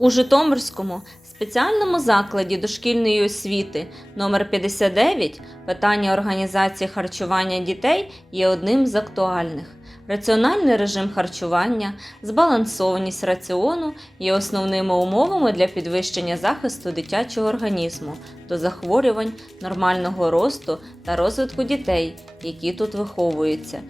У Житомирському спеціальному закладі дошкільної освіти номер 59 питання організації харчування дітей є одним з актуальних. Раціональний режим харчування, збалансованість раціону є основними умовами для підвищення захисту дитячого організму до захворювань, нормального росту та розвитку дітей, які тут виховуються.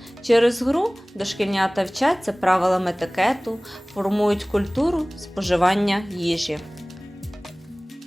Через гру дошкільнята вчаться правилам етикету, формують культуру споживання їжі.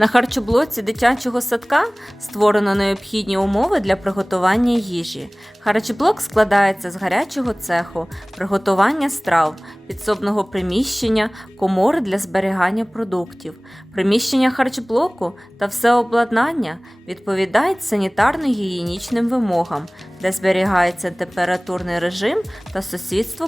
На харчоблоці дитячого садка створено необхідні умови для приготування їжі. Харчблок складається з гарячого цеху, приготування страв, підсобного приміщення, комори для зберігання продуктів. Приміщення харчблоку та все обладнання відповідають санітарно-гігієнічним вимогам, де зберігається температурний режим та сусідство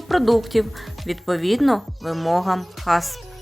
продуктів відповідно вимогам ХАСП.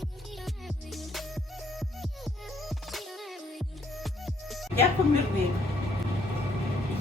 Я комірник.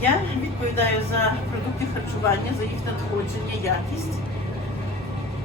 Я відповідаю за продукти харчування, за їх надходження, якість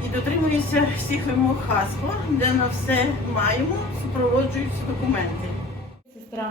і дотримуюся всіх вимог ХАСПО, де на все маємо, супроводжуються документи.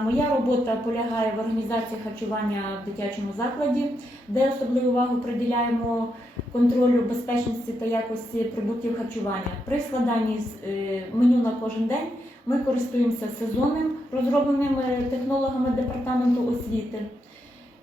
Моя робота полягає в організації харчування в дитячому закладі, де особливу увагу приділяємо контролю безпечності та якості продуктів харчування. При складанні е, меню на кожен день ми користуємося сезонним, розробленим е, технологами департаменту освіти.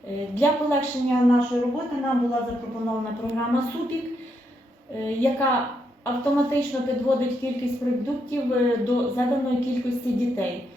Е, Для полегшення нашої роботи нам була запропонована програма СУПІК, е, яка автоматично підводить кількість продуктів е, до заданої кількості дітей.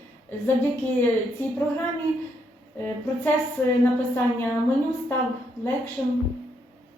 Завдяки цій програмі процес написання меню став легшим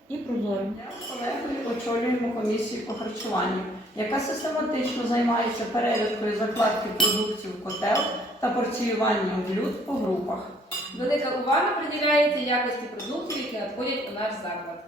і прозорим. Я з колегою очолюємо комісію по харчуванню, яка систематично займається перевіркою закладки продуктів в котел та порціюванням блюд по групах. Велика увага приділяється якості продуктів, які надходять у наш заклад.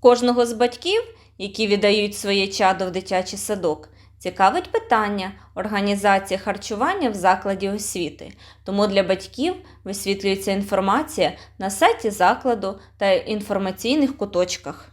Кожного з батьків, які віддають своє чадо в дитячий садок, цікавить питання організації харчування в закладі освіти. Тому для батьків висвітлюється інформація на сайті закладу та інформаційних куточках.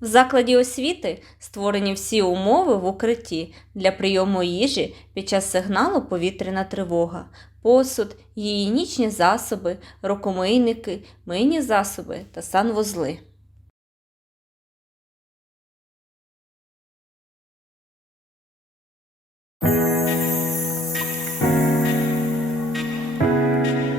В закладі освіти створені всі умови в укритті для прийому їжі під час сигналу повітряна тривога, посуд, гігієнічні засоби, рукомийники, мийні засоби та санвузли.